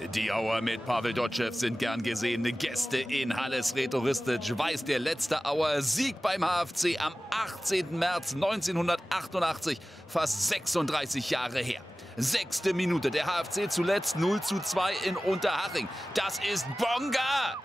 Die Auer mit Pavel Dotschew sind gern gesehene Gäste in Halles Retoristic. Weiß der letzte Auer Sieg beim HFC am 18. März 1988, fast 36 Jahre her. Sechste Minute, der HFC zuletzt 0 zu 2 in Unterhaching. Das ist Bonga!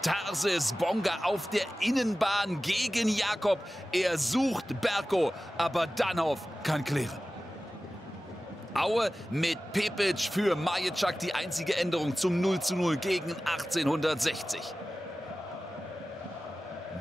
Tarsis Bonga auf der Innenbahn gegen Jakob. Er sucht Berko, aber Danhoff kann klären. Aue mit Pepic für Majitschak die einzige Änderung zum 0 zu 0 gegen 1860.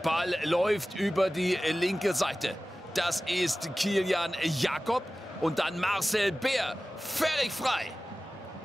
Ball läuft über die linke Seite. Das ist Kilian Jakob und dann Marcel Bär. Völlig frei.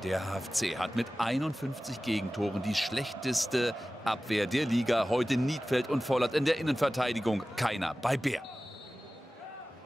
Der HFC hat mit 51 Gegentoren die schlechteste Abwehr der Liga. Heute Niedfeld und Vollert in der Innenverteidigung. Keiner bei Bär.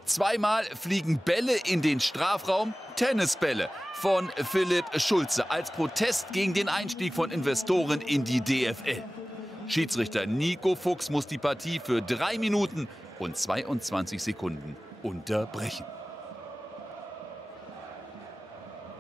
Zweimal fliegen Bälle in den Strafraum, Tennisbälle von Philipp Schulze als Protest gegen den Einstieg von Investoren in die DFL. Schiedsrichter Nico Fuchs muss die Partie für drei Minuten und 22 Sekunden unterbrechen.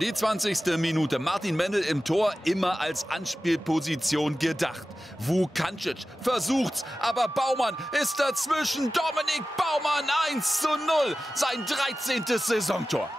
Die 20. Minute. Martin Mendel im Tor immer als Anspielposition gedacht. Vukancic versucht's, aber Baumann ist dazwischen. Dominik Baumann 1 zu 0. Sein 13. Saisontor.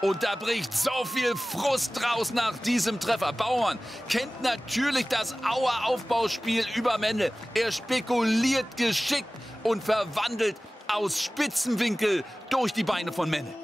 Und da bricht so viel Frust raus nach diesem Treffer. Baumann kennt natürlich das Auer Aufbauspiel über Mendel. Er spekuliert geschickt und verwandelt aus Spitzenwinkel durch die Beine von Mendel.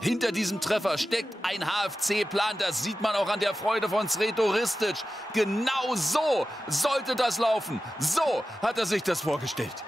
Hinter diesem Treffer steckt ein HFC-Plan. Das sieht man auch an der Freude von Sreto Ristic. Genau so sollte das laufen. So hat er sich das vorgestellt.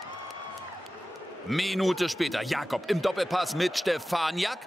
Minute später Jakob im Doppelpass mit Stefaniak.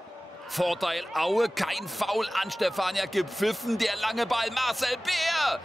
Vorteil Aue, kein Foul an Stefaniak gepfiffen. Der lange Ball Marcel Bär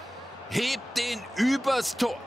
hebt den übers Tor.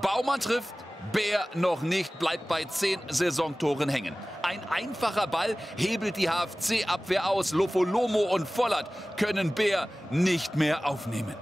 Baumann trifft, Bär noch nicht, bleibt bei zehn Saisontoren hängen. Ein einfacher Ball hebelt die HFC-Abwehr aus. Lofolomo und Vollert können Bär nicht mehr aufnehmen.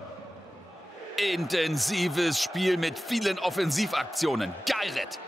Intensives Spiel mit vielen Offensivaktionen. Geiret.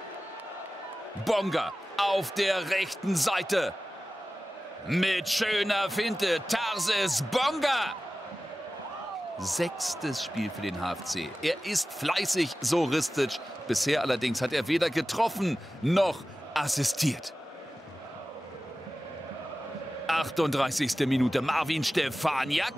Bonga auf der rechten Seite. Mit schöner Finte Tarses Bonga. Sechstes Spiel für den HFC. Er ist fleißig, so Ristic. Bisher allerdings hat er weder getroffen noch assistiert. 38. Minute. Marvin Stefaniak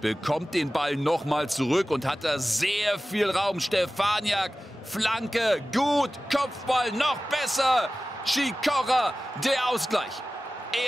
bekommt den Ball nochmal zurück und hat da sehr viel Raum. Stefaniak, Flanke, gut, Kopfball noch besser. Schikora, der Ausgleich.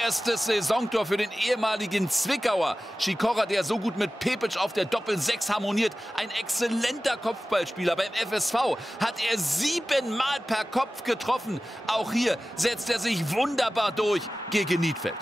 Erstes Saisontor für den ehemaligen Zwickauer. Schikora, der so gut mit Pepic auf der Doppel-6 harmoniert. Ein exzellenter Kopfballspieler. Beim FSV hat er siebenmal per Kopf getroffen. Auch hier setzt er sich wunderbar durch gegen Niedfeld.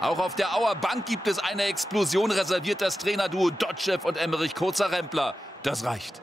Auch auf der Auer Bank gibt es eine Explosion, reserviert das Trainerduo Dotschew und Emmerich Kurzer-Rempler. Das reicht.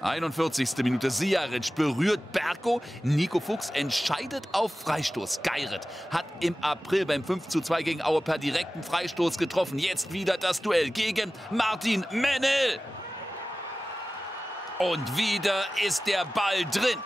41. Minute. Siaric berührt Berko. Nico Fuchs entscheidet auf Freistoß. Geiret hat im April beim 5 zu 2 gegen Aue per direkten Freistoß getroffen. Jetzt wieder das Duell gegen Martin Mennel. Und wieder ist der Ball drin.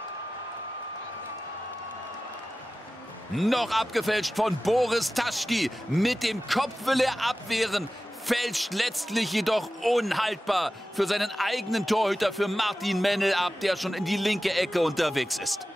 Noch abgefälscht von Boris Taschki. Mit dem Kopf will er abwehren. Fälscht letztlich jedoch unhaltbar für seinen eigenen Torhüter, für Martin Mennel ab, der schon in die linke Ecke unterwegs ist.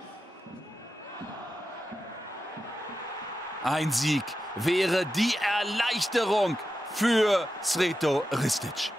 Ein Sieg wäre die Erleichterung für Sreto Ristic.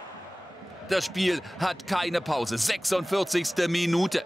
Das Spiel hat keine Pause. 46. Minute.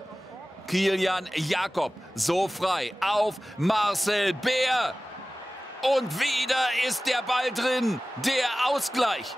Kilian Jakob so frei auf Marcel Bär. Und wieder ist der Ball drin. Der Ausgleich.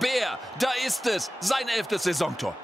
Bär, da ist es. Sein elftes Saisontor.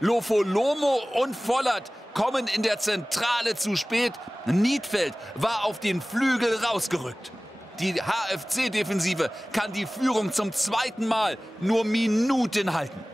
Lofolomo und Vollert kommen in der Zentrale zu spät. Niedfeld war auf den Flügel rausgerückt. Die HFC-Defensive kann die Führung zum zweiten Mal nur Minuten halten.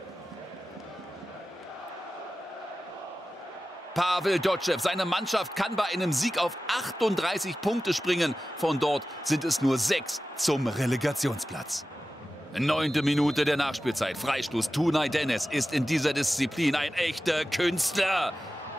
Pavel Dotschew. Seine Mannschaft kann bei einem Sieg auf 38 Punkte springen. Von dort sind es nur sechs zum Relegationsplatz. Neunte Minute der Nachspielzeit. Freistoß. Tunay Dennis ist in dieser Disziplin ein echter Künstler.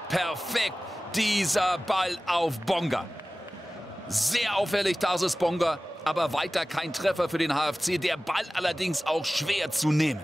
Perfekt dieser Ball auf Bonga. Sehr auffällig Tarsis Bonga. Aber weiter kein Treffer für den HFC, der Ball allerdings auch schwer zu nehmen.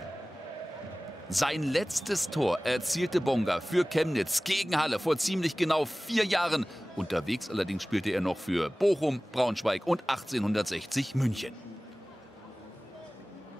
Sein letztes Tor erzielte Bonga für Chemnitz gegen Halle vor ziemlich genau vier Jahren. Unterwegs allerdings spielte er noch für Bochum, Braunschweig und 1860 München.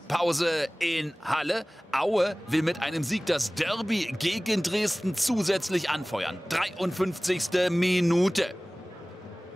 Pause in Halle. Aue will mit einem Sieg das Derby gegen Dresden zusätzlich anfeuern. 53. Minute.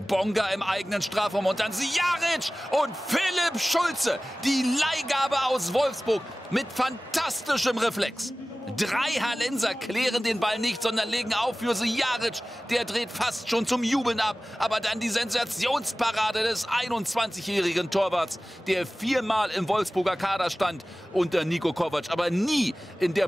Bonga im eigenen Strafraum und dann Sijaric und Philipp Schulze. Die Leihgabe aus Wolfsburg mit fantastischem Reflex. Drei Hallenser klären den Ball nicht, sondern legen auf für Sijaric. Der dreht fast schon zum Jubeln ab. Aber dann die Sensationsparade des 21-jährigen Torwarts, der viermal im Wolfsburger Kader stand unter Niko Kovac, aber nie in der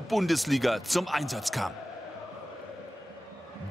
Bundesliga zum Einsatz kam.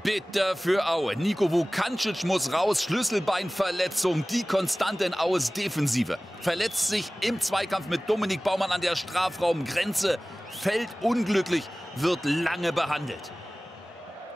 Bitter für Aue. Nico Vukancic muss raus. Schlüsselbeinverletzung. Die Konstante in Aues Defensive. Verletzt sich im Zweikampf mit Dominik Baumann an der Strafraumgrenze. Fällt unglücklich. Wird lange behandelt.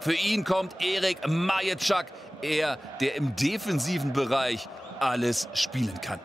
Für ihn kommt Erik Majetschak. Er, der im defensiven Bereich alles spielen kann.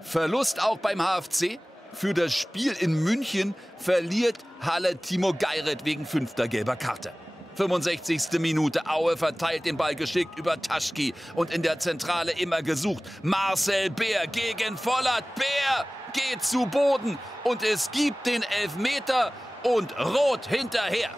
Verlust auch beim HFC. Für das Spiel in München verliert Halle Timo Geiret wegen fünfter gelber Karte. 65. Minute. Aue verteilt den Ball geschickt über Taschki und in der Zentrale immer gesucht. Marcel Bär gegen Vollert. Bär geht zu Boden und es gibt den Elfmeter und Rot hinterher.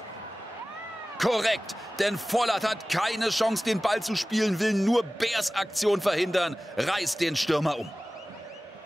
Korrekt, denn Vollert hat keine Chance, den Ball zu spielen, will nur Bärs Aktion verhindern, reißt den Stürmer um.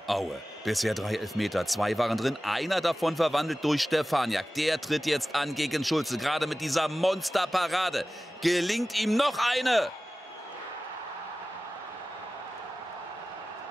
Aue Bisher drei Elfmeter, zwei waren drin, einer davon verwandelt durch Stefaniak. Der tritt jetzt an gegen Schulze, gerade mit dieser Monsterparade. Gelingt ihm noch eine.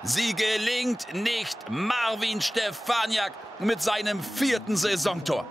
Sie gelingt nicht Marvin Stefaniak mit seinem vierten Saisontor.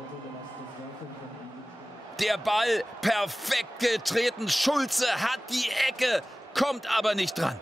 Der Ball perfekt getreten. Schulze hat die Ecke, kommt aber nicht dran.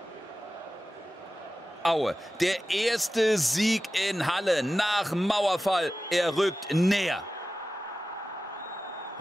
Aue. Der erste Sieg in Halle nach Mauerfall. Er rückt näher.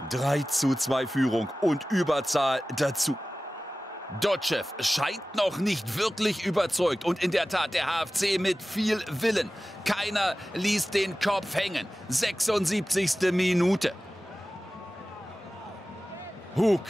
3 zu 2 Führung und Überzahl dazu. Dotschew scheint noch nicht wirklich überzeugt und in der Tat der HFC mit viel Willen. Keiner ließ den Kopf hängen. 76. Minute. Hug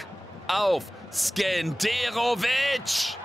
auf Skenderovic.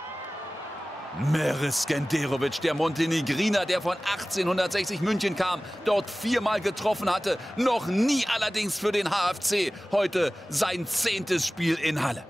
Meris Skenderovic, der Montenegriner, der von 1860 München kam, dort viermal getroffen hatte, noch nie allerdings für den HFC. Heute sein zehntes Spiel in Halle.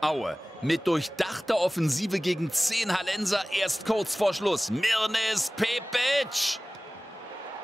Aue mit durchdachter Offensive gegen zehn Hallenser erst kurz vor Schluss. Mirnes Pepic.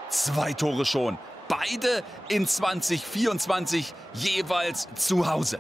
Zwei Tore schon. Beide in 2024 jeweils zu Hause.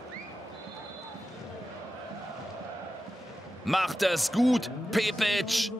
Macht es gut, Pepic.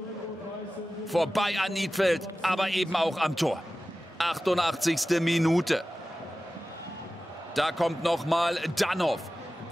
Vorbei an Niedfeld, aber eben auch am Tor. 88. Minute. Da kommt nochmal Danhoff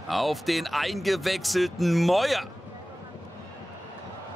auf den eingewechselten Meuer.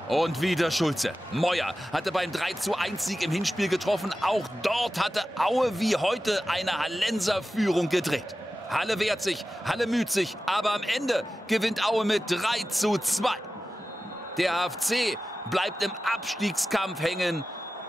Und wieder Schulze. Meuer hatte beim 3 zu 1 Sieg im Hinspiel getroffen. Auch dort hatte Aue wie heute eine Hallenser Führung gedreht. Halle wehrt sich, Halle müht sich, aber am Ende gewinnt Aue mit 3 zu 2. Der HFC bleibt im Abstiegskampf hängen.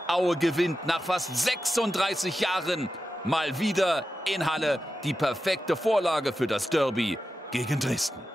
Aue gewinnt nach fast 36 Jahren mal wieder in Halle die perfekte Vorlage für das Derby gegen Dresden.